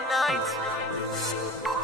it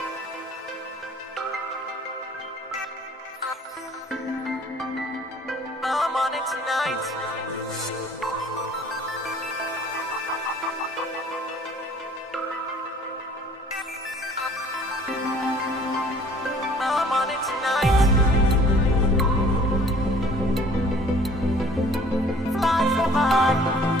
fight so hard.